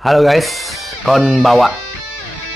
Halo guys, konbawa.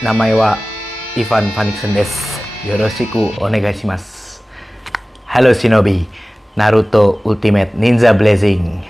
Namai wa Ivan Paniksen desu. Yoroshiku onegaishimasu. Halo Shinobi, Naruto Ultimate Ninja Blazing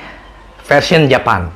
version Japan.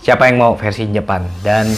Siapa yang mau versi Japan? Dan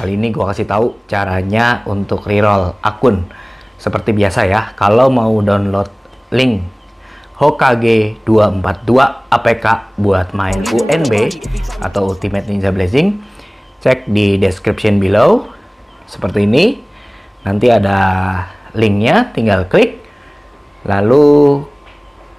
kali ini gua kasih tahu caranya untuk reroll akun. Seperti biasa ya, kalau mau download link Hokage 242 APK buat main UNB atau Ultimate Ninja Blazing cek di description below. Seperti ini. Nanti ada linknya tinggal klik. Lalu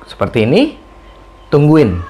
seperti ini. Tungguin.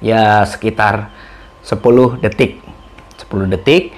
Ya sekitar 10 detik. 10 detik.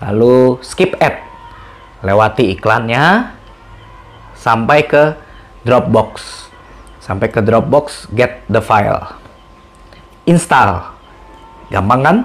Lalu skip ad lewati iklannya. Sampai ke Dropbox. Sampai ke Dropbox get the file. Install. Gampang kan?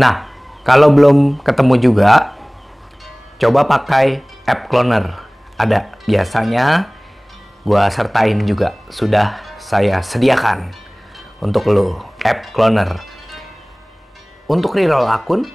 Nah kalau belum ketemu juga coba pakai app cloner. Ada. Biasanya gua sertain juga. Sudah saya sediakan untuk lo app cloner. Untuk reroll akun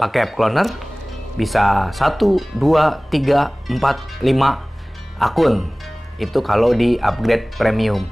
pakai app cloner bisa 1, 2, 3, 4, 5 akun. Itu kalau di upgrade premium.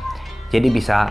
Jadi bisa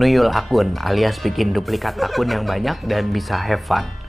nuyul akun alias bikin duplikat akun yang banyak dan bisa have fun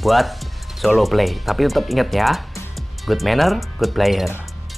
buat solo play. Tapi tetap ingat ya good manner good player.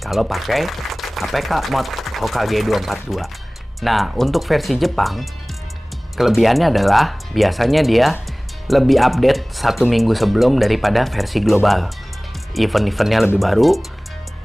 Kalau pakai APK mod Hokage 242 nah untuk versi Jepang kelebihannya adalah biasanya dia lebih update satu minggu sebelum daripada versi global. Event-eventnya lebih baru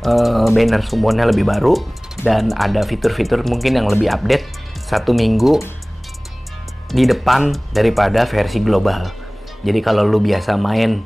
uh, banner summonnya lebih baru dan ada fitur-fitur mungkin yang lebih update satu minggu di depan daripada versi global. Jadi kalau lu biasa main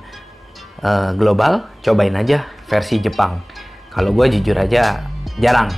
uh, global, cobain aja versi Jepang. Kalau gue jujur aja jarang.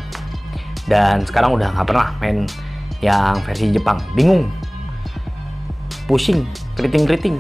Dan sekarang udah nggak pernah main yang versi Jepang. Bingung. Pusing, keriting-keriting.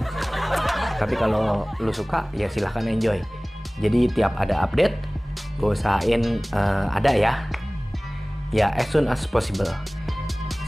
Tapi kalau lu suka, ya silahkan enjoy. Jadi tiap ada update, gue usahain uh, ada ya ya as soon as possible.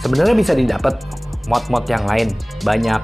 Sebenarnya bisa didapat mod-mod yang lain, banyak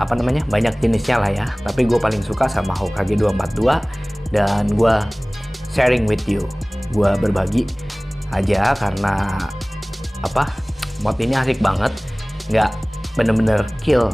apa namanya banyak jenisnya lah ya. Tapi gue paling suka sama Hokage 242 dan gue sharing with you. Gue berbagi aja karena apa mod ini asik banget, nggak bener-bener kill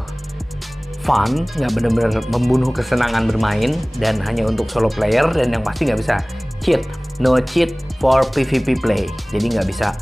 fun, nggak bener-bener membunuh kesenangan bermain dan hanya untuk solo player dan yang pasti nggak bisa cheat, no cheat for PvP play. Jadi nggak bisa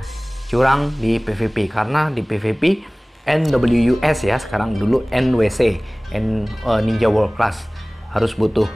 curang di PvP karena di PvP NWUS ya sekarang dulu NWC N, uh, Ninja World Class harus butuh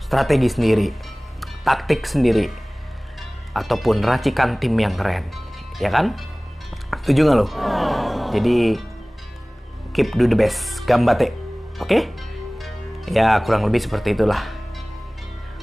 strategi sendiri, taktik sendiri, ataupun racikan tim yang keren, ya kan? Setuju nggak lo? Jadi keep do the best, gambate, oke? Okay? Ya kurang lebih seperti itulah.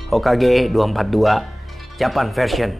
Hokage 242 Japan version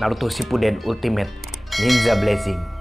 Naruto Shippuden Ultimate Ninja Blazing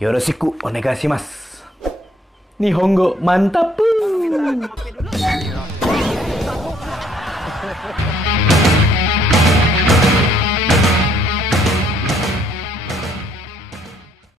yoroshiku onegaishimasu. Nihongo mantap.